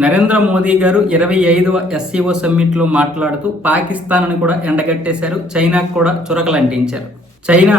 నరేంద్ర మోదీ గారు ఇరవై ఐదవ ఎస్సీఓ సమ్మిట్లో మాట్లాడుతూ పాకిస్తాన్ని కూడా ఎండగట్టేశారు చైనాకు కూడా చురకలంటించారు. చైనా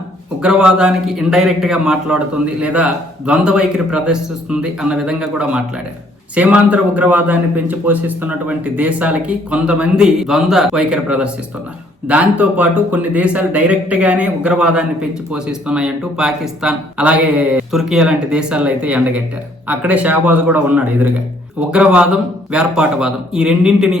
ఉగ్రవాదానికి ఇండైరెక్ట్గా మాట్లాడుతుంది లేదా ద్వంద్వ వైఖరి ప్రదర్శిస్తుంది అన్న విధంగా కూడా మాట్లాడారు. సీమాంతర ఉగ్రవాదాన్ని పెంచి పోషిస్తున్నటువంటి దేశాలకి కొంతమంది ద్వంద్వ వైఖరి ప్రదర్శిస్తున్నారు. దాంతో పాటు కొన్ని దేశాలు డైరెక్ట్ గానే ఉగ్రవాదాన్ని పెంచి పోషిస్తున్నాయంటూ పాకిస్తాన్ అలాగే తుర్కీ లాంటి దేశాల్లో అయితే ఎండగట్టారు. అక్కడే షాబాజ్ కూడా ఉన్నాడు ఎదురుగా. ఉగ్రవాదం వేర్పాటువాదం ఈ రెండింటిని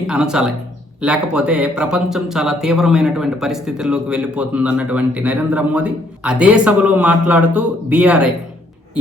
అణచాలి లేకపోతే ప్రపంచం చాలా తీవ్రమైనటువంటి పరిస్థితుల్లోకి వెళ్ళిపోతుంది అన్నటువంటి నరేంద్ర మోదీ అదే సభలో మాట్లాడుతూ బీఆర్ఐ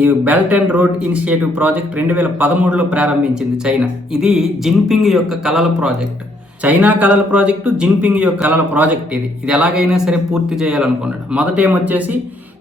ఈ belt and road initiative project రెండు వేల పదమూడులో ప్రారంభించింది చైనా. ఇది జిన్పింగ్ యొక్క కళల ప్రాజెక్ట్ చైనా కళల ప్రాజెక్టు జిన్పింగ్ యొక్క కళల ప్రాజెక్ట్ ఇది. ఇది ఎలాగైనా సరే పూర్తి చేయాలనుకున్నాడు. మొదట ఏమొచ్చేసి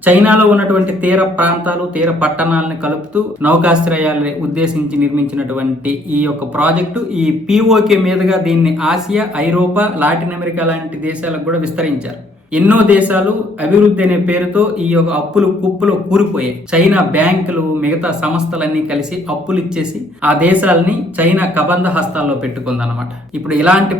చైనాలో ఉన్నటువంటి తీర ప్రాంతాలు తీర పట్టణాలను కలుపుతూ నౌకాశ్రయాలని ఉద్దేశించి నిర్మించినటువంటి ఈ యొక్క ప్రాజెక్టు ఈ పిఓకే మీదుగా దీన్ని ఆసియా ఐరోపా లాటిన్ అమెరికా లాంటి దేశాలకు కూడా విస్తరించారు. ఎన్నో దేశాలు అభివృద్ధి అనే పేరుతో ఈ యొక్క అప్పులు కుప్పులో కూరిపోయాయి. చైనా బ్యాంకులు మిగతా సంస్థలన్నీ కలిసి అప్పులు ఇచ్చేసి ఆ దేశాలని చైనా కబంధ హస్తాల్లో పెట్టుకుందనమాట ఇప్పుడు ఇలాంటి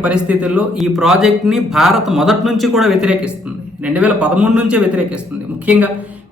పరిస్థితుల్లో ఈ ప్రాజెక్ట్ని భారత్ మొదటి నుంచి కూడా వ్యతిరేకిస్తుంది. రెండు వేల పదమూడు నుంచే వ్యతిరేకిస్తుంది. ముఖ్యంగా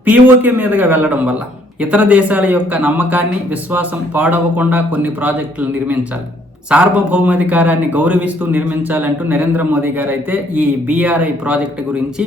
పిఓకే మీదుగా వెళ్ళడం వల్ల. ఇతర దేశాల యొక్క నమ్మకాన్ని విశ్వాసం పాడవకుండా కొన్ని ప్రాజెక్టులు నిర్మించాలి. సార్వభౌమాధికారాన్ని గౌరవిస్తూ నిర్మించాలంటూ నరేంద్ర మోదీ గారు అయితే ఈ బీఆర్ఐ ప్రాజెక్టు గురించి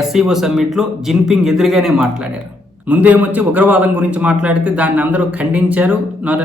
ఎస్సీఓ సమ్మిట్లో జిన్పింగ్ ఎదురుగానే మాట్లాడారు. ముందేమొచ్చి ఉగ్రవాదం గురించి మాట్లాడితే దాన్ని అందరూ ఖండించారు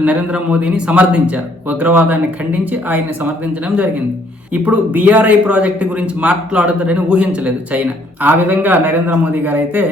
నరేంద్ర మోదీని సమర్థించారు. ఉగ్రవాదాన్ని ఖండించి ఆయన్ని సమర్థించడం జరిగింది. ఇప్పుడు బీఆర్ఐ ప్రాజెక్టు గురించి మాట్లాడుతాడని ఊహించలేదు చైనా. ఆ విధంగా నరేంద్ర మోదీ గారు అయితే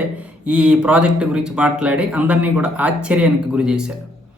ఈ ప్రాజెక్టు గురించి మాట్లాడి అందరినీ కూడా ఆశ్చర్యానికి గురి చేశారు.